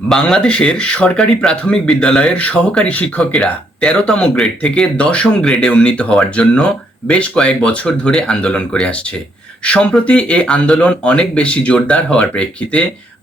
বাংলাদেশের সরকারি প্রাথমিক বিদ্যালয়ের সহকারী শিক্ষকেরা তেরোতম গ্রেড থেকে দশম গ্রেডে উন্নীত হওয়ার জন্য বেশ কয়েক বছর ধরে আন্দোলন করে আসছে। সম্প্রতি এই আন্দোলন অনেক বেশি জোরদার হওয়ার প্রেক্ষিতে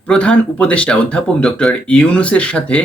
প্রধান উপদেষ্টা অধ্যাপক ডক্টর ইউনুসের সাথে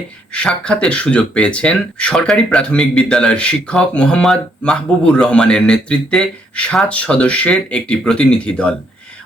সাক্ষাতের সুযোগ পেয়েছেন সরকারি প্রাথমিক বিদ্যালয়ের শিক্ষক মোহাম্মদ মাহবুবুর রহমানের নেতৃত্বে সাত সদস্যের একটি প্রতিনিধি দল।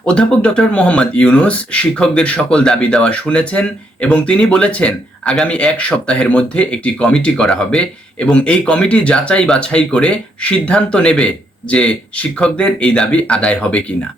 অধ্যাপক ডক্টর মোহাম্মদ ইউনুস শিক্ষকদের সকল দাবি দেওয়া শুনেছেন এবং তিনি বলেছেন, আগামী এক সপ্তাহের মধ্যে একটি কমিটি করা হবে এবং এই কমিটি যাচাই বাছাই করে সিদ্ধান্ত নেবে যে শিক্ষকদের এই দাবি আদায় হবে কিনা।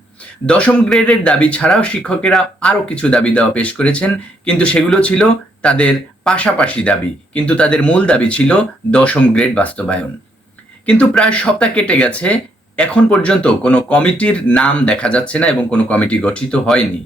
দশম গ্রেডের দাবি ছাড়াও শিক্ষকেরা আরও কিছু দাবি দেওয়া পেশ করেছেন, কিন্তু সেগুলো ছিল তাদের পাশাপাশি দাবি, কিন্তু তাদের মূল দাবি ছিল দশম গ্রেড বাস্তবায়ন। কিন্তু প্রায় সপ্তাহ কেটে গেছে এখন পর্যন্ত কোনো কমিটির নাম দেখা যাচ্ছে না এবং কোনো কমিটি গঠিত হয়নি।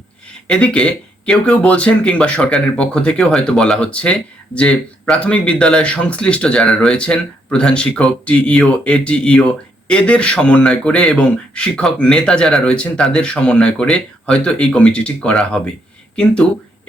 এদিকে কেউ কেউ বলছেন কিংবা সরকারের পক্ষ থেকেও হয়তো বলা হচ্ছে যে প্রাথমিক বিদ্যালয়ের সংশ্লিষ্ট যারা রয়েছেন, প্রধান শিক্ষক, টিইও, এটিইও, এদের সমন্বয় করে এবং শিক্ষক নেতা যারা রয়েছেন তাদের সমন্বয় করে হয়তো এই কমিটিটি করা হবে। কিন্তু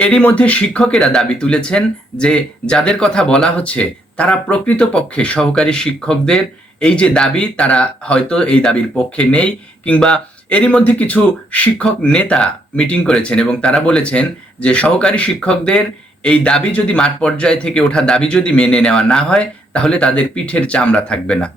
এরই মধ্যে শিক্ষকেরা দাবি তুলেছেন যে যাদের কথা বলা হচ্ছে তারা প্রকৃতপক্ষে সহকারী শিক্ষকদের এই যে দাবি, তারা হয়তো এই দাবির পক্ষে নেই, কিংবা এরই মধ্যে কিছু শিক্ষক নেতা মিটিং করেছেন এবং তারা বলেছেন যে সহকারী শিক্ষকদের এই দাবি যদি মাঠ পর্যায় থেকে ওঠা দাবি যদি মেনে নেওয়া না হয়, তাহলে তাদের পিঠের চামড়া থাকবে না।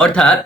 অর্থাৎ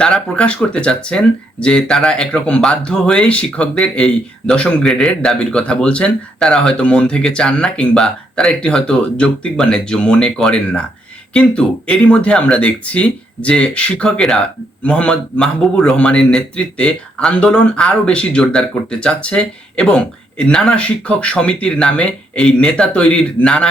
তারা প্রকাশ করতে চাচ্ছেন যে তারা একরকম বাধ্য হয়েই শিক্ষকদের এই দশম গ্রেডের দাবির কথা বলছেন। তারা হয়তো মন থেকে চান না, কিংবা তারা একটি হয়তো যৌক্তিক বা ন্যায্য মনে করেন না। কিন্তু এরই মধ্যে আমরা দেখছি যে শিক্ষকেরা মোহাম্মদ মাহবুবুর রহমানের নেতৃত্বে আন্দোলন আরও বেশি জোরদার করতে চাচ্ছে এবং নানা শিক্ষক সমিতির নামে এই নেতা তৈরির নানা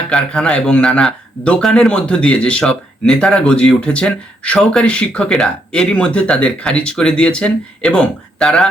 কারখানা এবং নানা দোকানের মধ্য দিয়ে যেসব নেতারা গজিয়ে উঠেছেন, সহকারী শিক্ষকেরা এরই মধ্যে তাদের খারিজ করে দিয়েছেন এবং তারা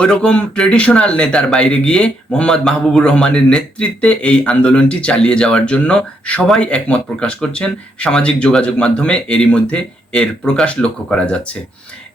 ওই রকম ট্রেডিশনাল নেতার বাইরে গিয়ে মোহাম্মদ মাহবুবুর রহমানের নেতৃত্বে এই আন্দোলনটি চালিয়ে যাওয়ার জন্য সবাই একমত প্রকাশ করছেন। সামাজিক যোগাযোগ মাধ্যমে এরই মধ্যে এর প্রকাশ লক্ষ্য করা যাচ্ছে।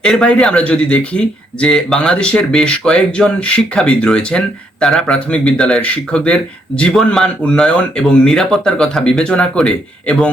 এর বাইরে আমরা যদি দেখি যে বাংলাদেশের বেশ কয়েকজন শিক্ষাবিদ রয়েছেন, তারা প্রাথমিক বিদ্যালয়ের শিক্ষকদের জীবন মান উন্নয়ন এবং নিরাপত্তার কথা বিবেচনা করে এবং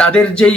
তাদের যেই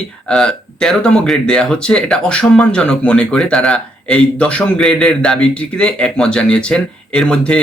তেরোতম গ্রেড দেয়া হচ্ছে, এটা অসম্মানজনক মনে করে তারা এই দশম গ্রেডের দাবিটিকে একমত জানিয়েছেন। এর মধ্যে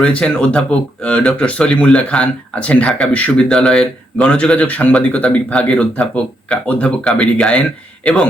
রয়েছেন অধ্যাপক ডক্টর সলিমুল্লাহ খান, আছেন ঢাকা বিশ্ববিদ্যালয়ের গণযোগাযোগ সাংবাদিকতা বিভাগের অধ্যাপক অধ্যাপক কাবেরী গায়েন এবং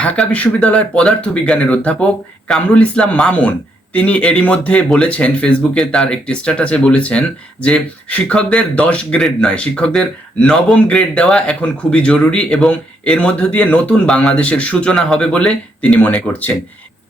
ঢাকা বিশ্ববিদ্যালয়ের পদার্থ বিজ্ঞানের অধ্যাপক কামরুল ইসলাম মামুন। তিনি এরই মধ্যে বলেছেন, ফেসবুকে তার একটি স্ট্যাটাসে বলেছেন যে, শিক্ষকদের দশ গ্রেড নয়, শিক্ষকদের নবম গ্রেড দেওয়া এখন খুবই জরুরি এবং এর মধ্য দিয়ে নতুন বাংলাদেশের সূচনা হবে বলে তিনি মনে করছেন।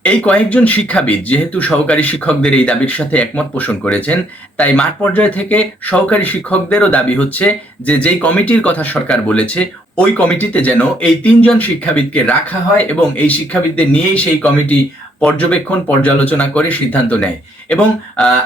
এই কয়েকজন শিক্ষাবিদ যেহেতু সহকারী শিক্ষকদের এই দাবির সাথে একমত পোষণ করেছেন, তাই মাঠ পর্যায় থেকে সহকারী শিক্ষকদেরও দাবি হচ্ছে যে যেই কমিটির কথা সরকার বলেছে, ওই কমিটিতে যেন এই তিনজন শিক্ষাবিদকে রাখা হয় এবং এই শিক্ষাবিদদের নিয়েই সেই কমিটি পর্যবেক্ষণ, পর্যালোচনা করে সিদ্ধান্ত নেয়। এবং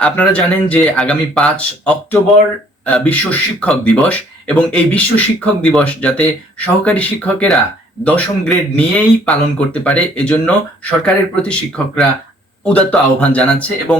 আপনারা জানেন যে আগামী পাঁচ অক্টোবর বিশ্ব শিক্ষক দিবস এবং এই বিশ্ব শিক্ষক দিবস যাতে সহকারী শিক্ষকেরা দশম গ্রেড নিয়েই পালন করতে পারে। এজন্য সরকারের প্রতি শিক্ষকরা উদাত্ত আহ্বান জানাচ্ছে এবং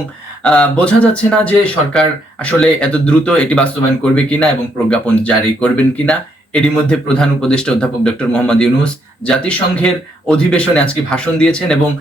বোঝা যাচ্ছে না যে সরকার আসলে এত দ্রুত এটি বাস্তবায়ন করবে কিনা এবং প্রজ্ঞাপন জারি করবেন কিনা। এরই মধ্যে প্রধান উপদেষ্টা অধ্যাপক ডক্টর মোহাম্মদ ইউনুস জাতিসংঘের অধিবেশনে আজকে ভাষণ দিয়েছেন এবং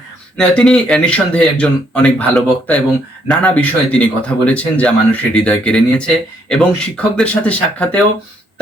তিনি নিঃসন্দেহে একজন অনেক ভালো বক্তা এবং নানা বিষয়ে তিনি কথা বলেছেন যা মানুষের হৃদয় কেড়ে নিয়েছে এবং শিক্ষকদের সাথে সাক্ষাতেও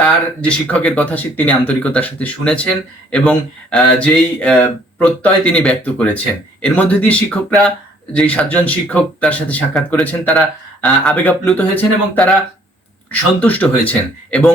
তার যে শিক্ষকের কথা তিনি আন্তরিকতার সাথে শুনেছেন এবং যেই প্রত্যয় তিনি ব্যক্ত করেছেন। এর মধ্যে দিয়ে শিক্ষকরা, যেই সাতজন শিক্ষক তার সাথে সাক্ষাৎ করেছেন, তারা আবেগাপ্লুত হয়েছেন এবং তারা সন্তুষ্ট হয়েছেন এবং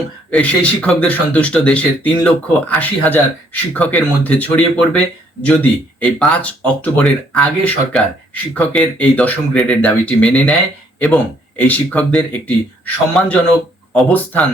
সেই শিক্ষকদের সন্তুষ্ট দেশের তিন লক্ষ আশি হাজার শিক্ষকের মধ্যে ছড়িয়ে পড়বে। যদি এই পাঁচ অক্টোবরের আগে সরকার শিক্ষকের এই দশম গ্রেডের দাবিটি মেনে নেয় এবং এই শিক্ষকদের একটি সম্মানজনক অবস্থান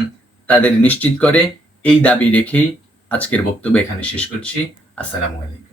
তাদের নিশ্চিত করে এই দাবি রেখেই আজকের বক্তব্য এখানে শেষ করছি। আসসালামু আলাইকুম।